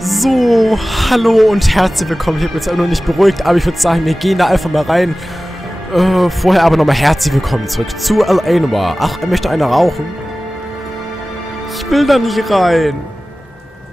So, hallo und herzlich willkommen. Ich habe jetzt auch noch nicht beruhigt, aber ich würde sagen, wir gehen da einfach mal rein. Äh, vorher aber nochmal herzlich willkommen zurück zu L.A. Noir. Ach, er möchte einer rauchen? Ich will da nicht rein.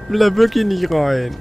Ich will da wirklich nicht rein.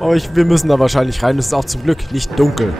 Aber ich, wir müssen da wahrscheinlich rein. Es ist auch zum Glück nicht dunkel.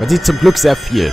Man sieht zum Glück sehr viel.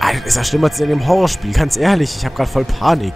Alter, das ist ja schlimmer als in dem Horrorspiel. Ganz ehrlich, ich habe gerade voll Panik.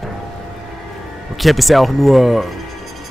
Okay, bisher auch nur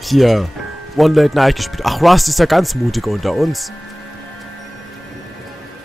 hier One Late Night gespielt. Ach, Rust ist ja ganz mutig unter uns.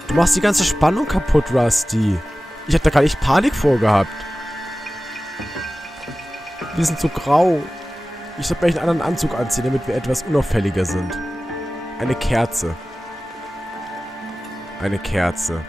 Du machst die ganze Spannung kaputt, Rusty. Ich hab da gar nicht Panik vorgehabt. Wir sind so grau. Ich sollte mir einen anderen Anzug anziehen, damit wir etwas unauffälliger sind. Eine Kerze. Eine Kerze.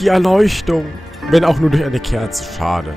Die Erleuchtung. Wenn auch nur durch eine Kerze. Schade.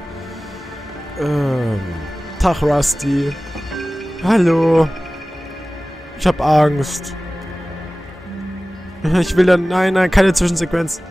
Ähm. Tag, Rusty. Hallo. Ich hab Angst. Ich will dann... Nein, nein, keine Zwischensequenz.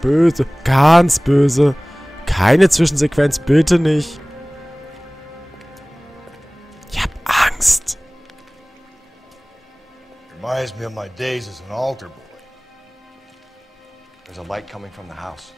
Böse. Ganz böse. Keine Zwischensequenz. Bitte nicht. Ich hab Angst. Reminds me of my days as an altar boy. There's a light coming from the house.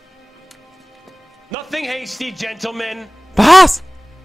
Nothing hasty, gentlemen. Was?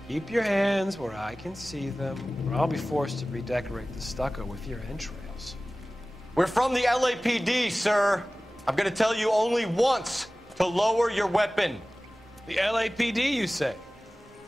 Keep your hands where I can see them, or I'll be forced to redecorate the stucco with your entrails. We're from the LAPD, sir. I'm gonna tell you only once to lower your weapon. The LAPD, you say?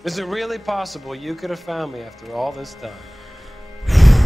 Is it really possible you could have found me after all this time?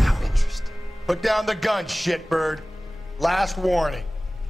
How interesting. Put down the gun, shitbird. Last warning.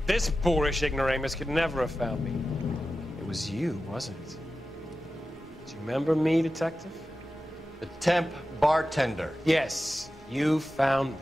This boorish ignoramus could never have found me. It was you, wasn't it? Do you remember me, detective? The temp bartender. Yes, you found me.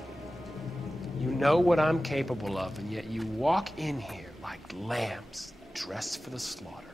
You know what I'm capable of, and yet you walk in here like lambs dressed for the slaughter.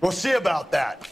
We'll see about that.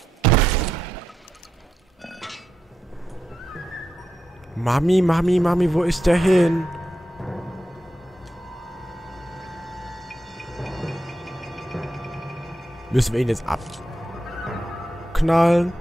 Mami, Mami, Mami, wo ist der hin? Müssen wir ihn jetzt abknallen?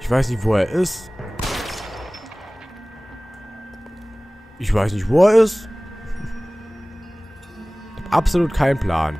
Ich weiß nicht, wo er ist. Ich weiß nicht, wo er ist. Ich hab absolut keinen Plan.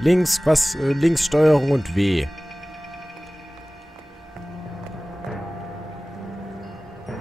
Links, was, äh, links Steuerung und W.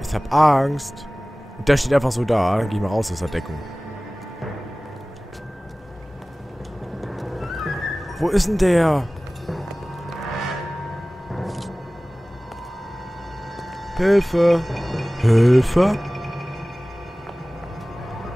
Ich hab Angst. Und der steht einfach so da. Dann geh mal raus aus der Deckung. Wo ist denn der? Hilfe. Hilfe?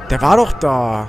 Der war doch da.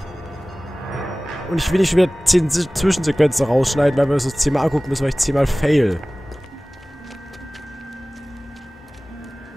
Und ich will nicht schon wieder 10 Zwischensequenzen rausschneiden, weil wir uns das zehnmal angucken müssen, weil ich zehnmal fail.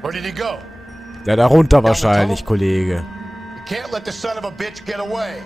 Where did he go? Ja, da runter wahrscheinlich, Kollege. You can't let the son of a bitch get away.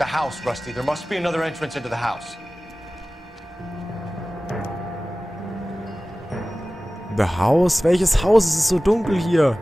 The house, Rusty. There must be another entrance into the house. The House? Welches Haus? Es ist so dunkel hier.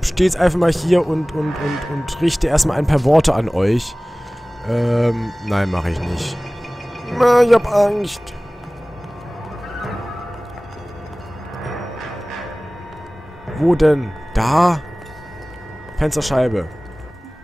Ich stehe jetzt einfach mal hier und, und, und, und richte erstmal ein paar Worte an euch. Ähm, nein, mache ich nicht. Ich hab Angst. Wo denn? Da? Fensterscheibe.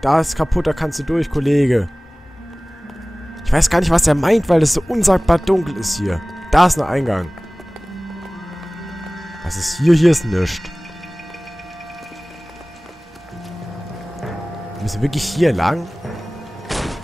Da ist kaputt, da kannst du durch, Kollege. Ich weiß gar nicht, was er meint, weil es so unsagbar dunkel ist hier. Da ist ein Eingang. Was ist hier? Hier ist nichts. Wir müssen wirklich hier lang?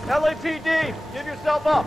LAPD, give yourself up.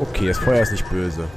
Okay, das Feuer ist nicht böse.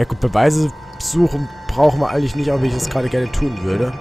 Ja gut, Beweise suchen brauchen wir eigentlich nicht, auch wenn ich das gerade gerne tun würde.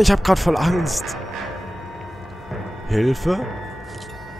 Ich habe gerade voll Angst. Hilfe?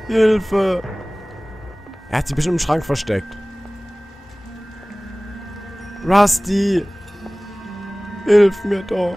Hilfe! Er hat sich bestimmt im Schrank versteckt. Rusty! Hilf mir doch!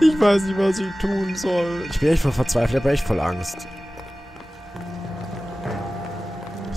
Ich weiß nicht, was ich tun soll. Ich bin echt voll verzweifelt, habe echt voll Angst.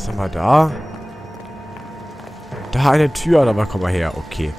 Was haben wir da? Da eine Tür, aber komm mal her. Okay.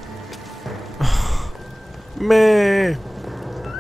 Meh.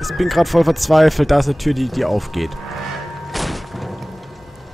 Ich bin gerade voll verzweifelt. Da ist eine Tür, die, die aufgeht.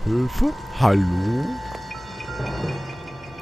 Hilfe? Hallo?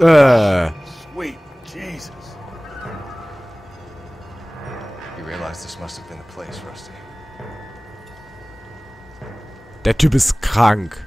Äh. Sweet Jesus. You realize this must have been the place, Rusty. Der Typ ist krank.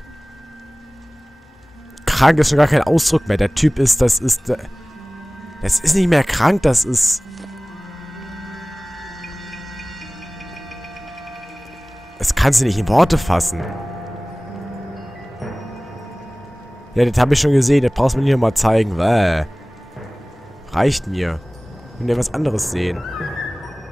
Krank ist schon gar kein Ausdruck mehr. Der Typ ist, das ist... Das ist nicht mehr krank, das ist... Das kannst du nicht in Worte fassen. Ja, das habe ich schon gesehen. Das brauchst du mir nicht nochmal zeigen. Bäh. Reicht mir. Ich will was anderes sehen.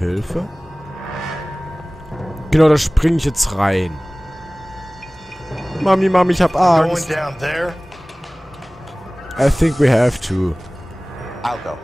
Hilfe? Genau, da springe ich jetzt rein. Mami, Mami, ich hab Going Angst. down there? I think we have to. I'll go.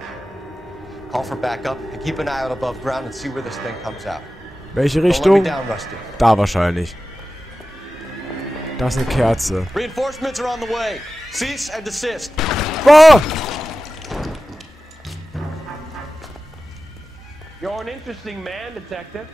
Call for backup and keep an eye out above ground and see where this thing comes out. Welche Richtung? down, Rusty. Da wahrscheinlich. Da ist eine Kerze. Reinforcements are on the way. Cease and desist. Oh! You're an interesting man, Detective.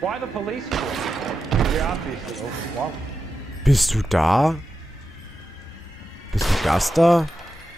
Why the police force? You're obviously overwhelmed. Bist du da? Bist du das da?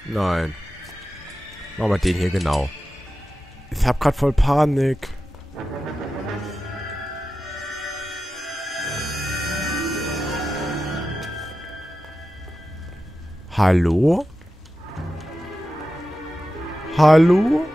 Nein. Machen wir den hier genau. Ich hab grad voll Panik. Hallo? Hallo?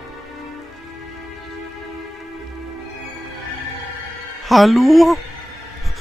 Hallo?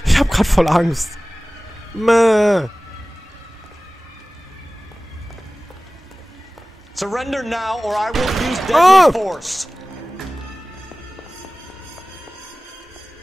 Ich hab grad voll Angst. Mäh. Surrender now or I will use deadly Ah! force.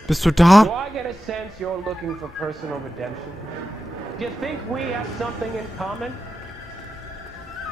Bist du da? Do I get a sense you're looking for personal redemption? Do you think we have something in common?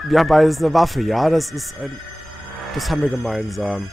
Wir haben beides eine Waffe, ja, das ist ein... Das haben wir gemeinsam.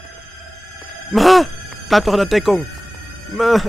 Ma! Bleib doch in der Deckung! Ma!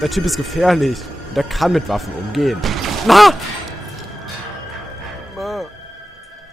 Der Typ ist gefährlich. Der kann mit Waffen umgehen. Na!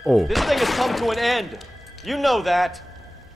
Oh, This thing has come to an end. You know that.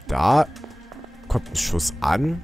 da kommt ein Schuss an.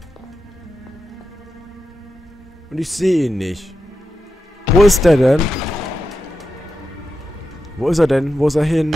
Und ich sehe ihn nicht. Wo ist der denn? Wo ist er denn? Wo ist er hin?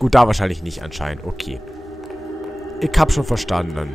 Gut, da wahrscheinlich nicht anscheinend. Okay. Ich hab schon verstanden.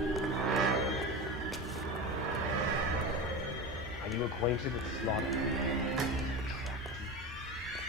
Acquainted with slaughter?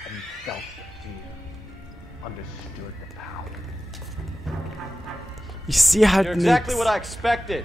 Have you felt the fear? Understood the power? Ich sehe halt You're exactly what I expected.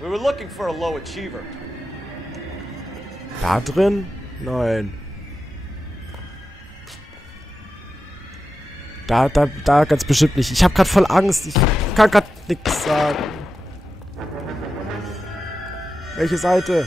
We were looking for a low achiever. Da drin? Nein. Da, da, da ganz bestimmt nicht. Ich habe gerade voll Angst. Ich kann gerade nichts sagen. Welche Seite?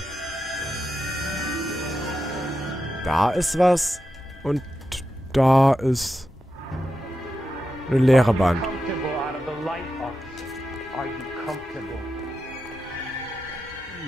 Da ist was. Und da ist eine leere comfortable?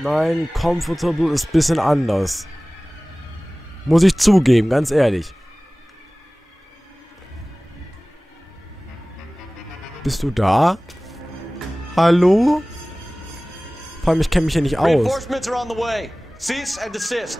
Nein, comfortable ist ein bisschen anders. Muss ich zugeben, ganz ehrlich. Bist du da? Hallo? Vor allem, ich kenne mich hier nicht aus. Reinforcements are on the way. Cease and desist.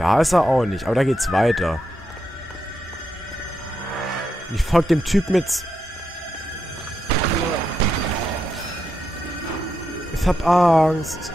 Da ist er auch nicht, aber da geht's weiter. Ich folge dem Typ mit... Ich hab Angst.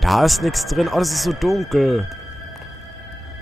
Da ist nichts drin. Oh, das ist so dunkel.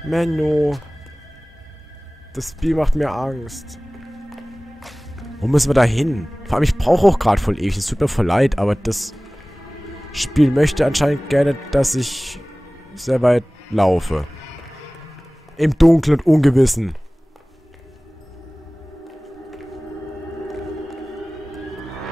Menno. Das Spiel macht mir Angst. Wo müssen wir da hin? Vor allem, ich brauche auch gerade voll ewig. Es tut mir voll leid, aber das Spiel möchte anscheinend gerne, dass ich sehr weit laufe. Im Dunkeln und Ungewissen.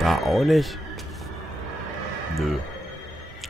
Da auch nicht. Nö.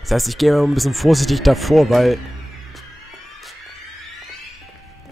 Das heißt, ich gehe mal ein bisschen vorsichtig davor, weil...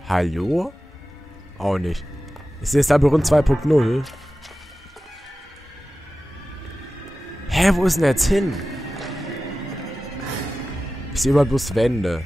Hallo? Auch nicht. Ich sehe es Labyrinth 2.0. Hä, wo ist denn jetzt hin? Ich sehe überall bloß Wände.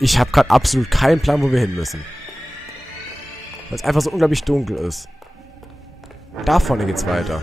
Ich habe gerade absolut keinen Plan, wo wir hin müssen. Weil es einfach so unglaublich dunkel ist. Da vorne geht's weiter.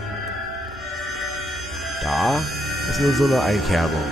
Da ist nur so eine Einkerbung.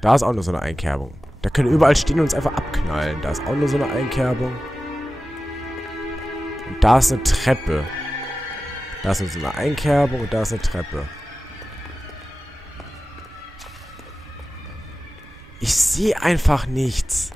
Da ist auch nur so eine Einkerbung. Da können wir überall stehen und uns einfach abknallen. Da ist auch nur so eine Einkerbung. Und da ist eine Treppe. Da ist nur so eine Einkerbung und da ist eine Treppe. Ich sehe einfach nichts.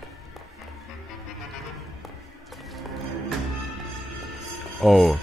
Oh.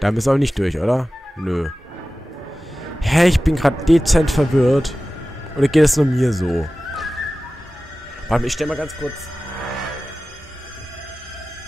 Da müssen wir aber nicht durch, oder? Nö. Hä, ich bin gerade dezent verwirrt. Oder geht es nur mir so? Warte, ich stelle mal ganz kurz...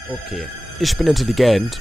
Okay. Ich bin intelligent.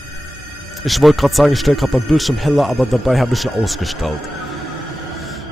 Ich wollte gerade sagen, ich stelle gerade mein Bildschirm heller, aber dabei habe ich schon ausgestellt.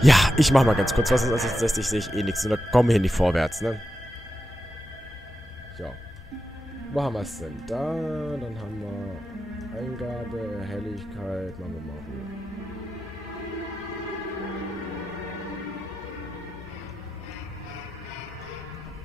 Ja, ich mach mal ganz kurz was, sonst sehe ich eh nichts. Und da kommen wir hier nicht vorwärts, ne? Ja. Wo haben wir es denn? Da, dann haben wir Eingabe, Helligkeit, machen wir mal hoch.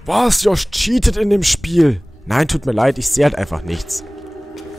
Was? Josh cheatet in dem Spiel. Nein, tut mir leid, ich sehe halt einfach nichts.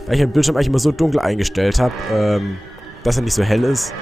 Weil ich den Bildschirm eigentlich immer so dunkel eingestellt habe, ähm, dass er nicht so hell ist.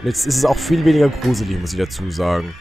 Und jetzt ist es auch viel weniger gruselig, muss ich dazu sagen.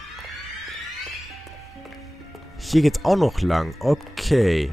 Hier geht's auch noch lang. Okay.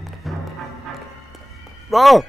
Oh!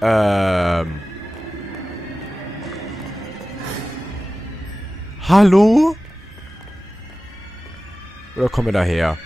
Ähm. Hallo? Oder kommen wir daher?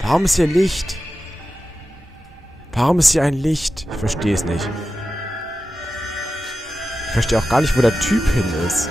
Warum ist hier Licht? Warum ist hier ein Licht? Ich verstehe es nicht. Ich verstehe auch gar nicht, wo der Typ hin ist.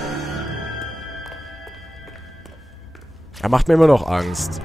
Er macht mir immer noch Angst.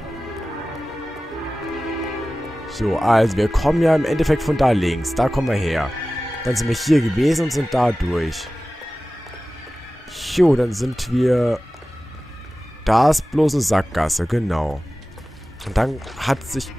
So, also wir kommen ja im Endeffekt von da links. Da kommen wir her. Dann sind wir hier gewesen und sind da durch. Jo, dann sind wir... Da ist bloß eine Sackgasse, genau. Und dann hat sich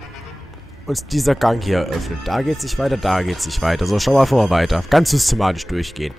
uns dieser Gang hier eröffnet. Da geht es nicht weiter, da geht es nicht weiter. So, schauen wir einfach mal weiter. Ganz systematisch durchgehen.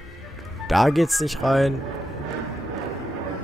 Da geht es nicht rein.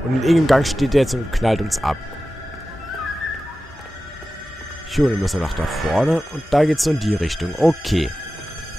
Und in irgendeinem Gang steht der jetzt und knallt uns ab. Jo, dann müssen wir nach da vorne. Und da geht es so in die Richtung. Okay.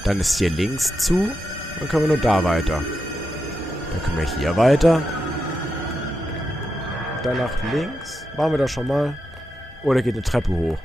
Dann ist hier links zu. Dann können wir nur da weiter. Dann können wir hier weiter. Dann nach links. Waren wir da schon mal? Oder geht eine Treppe hoch?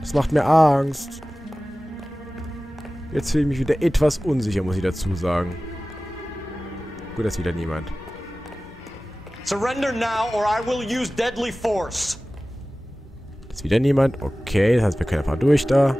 Das macht mir Angst. Jetzt fühle ich mich wieder etwas unsicher, muss ich dazu sagen. Gut, da ist wieder niemand. Surrender now or I will use deadly force. Ist wieder niemand. Okay, das heißt, wir können einfach durch da.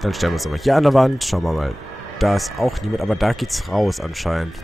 Dann stellen wir uns nochmal hier an der Wand. Schauen wir mal. Da ist auch niemand, aber da geht's raus anscheinend.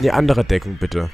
Ne, andere Deckung bitte.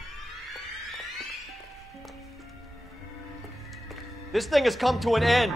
This thing has come to an end.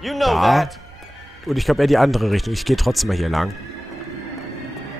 You know Da. that. Und ich glaube eher die andere Richtung. Ich gehe trotzdem mal hier lang.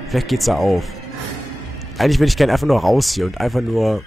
Vielleicht geht's da auf. Eigentlich würde ich gerne einfach nur raus hier und einfach nur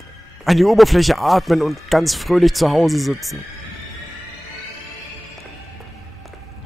an die Oberfläche atmen und ganz fröhlich zu Hause sitzen.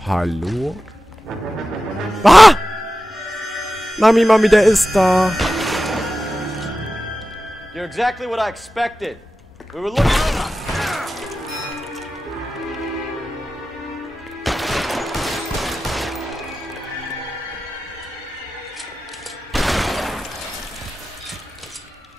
Hallo? Ah! Mami, Mami, der ist da. You're exactly what I expected. We were looking.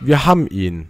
Wir haben ihn.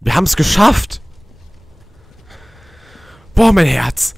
Wir haben es geschafft. Boah, mein Herz.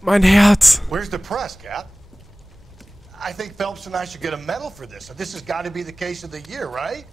Mein Herz. Where's the press, Cap? I think Phelps and I should get a medal for this. This has got to be the case of the year, right?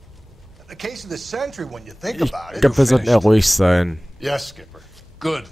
The case of the century when you think Ich about it. glaube, wir sollten eher ruhig sein. Yes, Skipper. Good.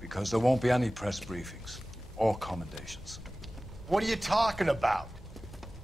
Because there won't be any press briefings or commendations. What are you talking about?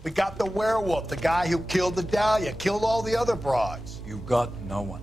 We got the werewolf, the guy who killed the Dahlia, killed all the other broads. You got no one.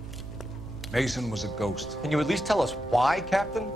Mason was a ghost. Can you at least tell us why, Captain?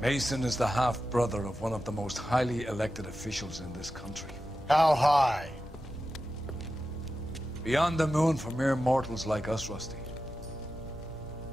Mason is the half brother of one of the most highly elected officials in this country. How high? Beyond the moon for mere mortals like us, Rusty.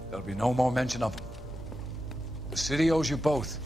There'll be no more mention of him. The city owes you both.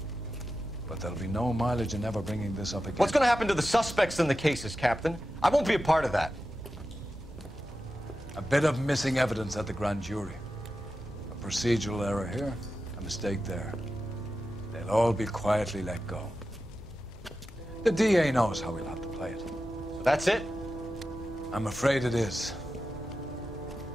But there'll be no mileage in ever bringing this up again. What's going to happen to the suspects in the cases, Captain? I won't be a part of that. A bit of missing evidence at the grand jury. A procedural error here, a mistake there. They'll all be quietly let go. The DA knows how we'll have to play it. So That's it? I'm afraid it is.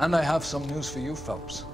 And I have some news for you, Phelps.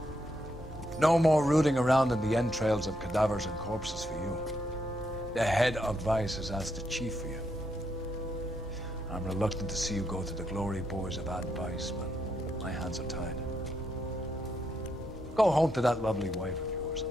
No more rooting around in the entrails of cadavers and corpses for you. The head of Vice has asked the chief for you. I'm reluctant to see you go to the glory boys of Ad Vice, but my hands are tied. Go home to that lovely wife of yours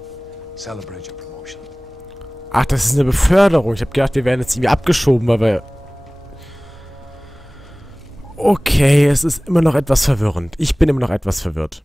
celebrate your promotion. Ach, das ist eine Beförderung. Ich habe gedacht, wir werden jetzt irgendwie abgeschoben, weil wir... Okay, es ist immer noch etwas verwirrend. Ich bin immer noch etwas verwirrt.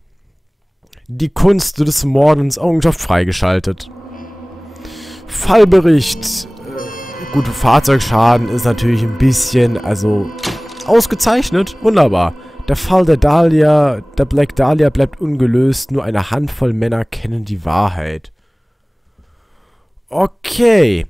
Die Kunst des Mordens Augenjob freigeschaltet. Fallbericht. Äh, gut, Fahrzeugschaden ist natürlich ein bisschen, also, ausgezeichnet. Wunderbar. Der Fall der Dahlia, der Black Dahlia bleibt ungelöst. Nur eine Handvoll Männer kennen die Wahrheit. Okay.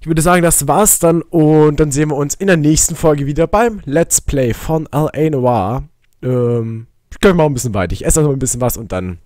Ich würde sagen, das war's dann und dann sehen wir uns in der nächsten Folge wieder beim Let's Play von L.A. Noir. Ähm, ich mal ein bisschen weiter. Ich esse noch ein bisschen was und dann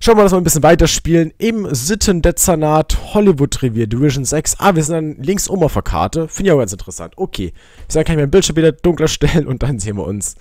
schauen wir, dass wir ein bisschen weiterspielen im Sittendezernat Hollywood Revier Division 6. Ah, wir sind dann links oben auf der Karte. Finde ich auch ganz interessant. Okay. Ich sage, kann ich meinen Bildschirm wieder dunkler stellen und dann sehen wir uns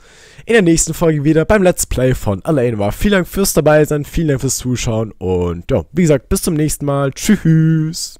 in der nächsten Folge wieder beim Let's Play von L.A. Noir. Vielen Dank fürs dabei sein, vielen Dank fürs Zuschauen und ja, wie gesagt, bis zum nächsten Mal. Tschüss.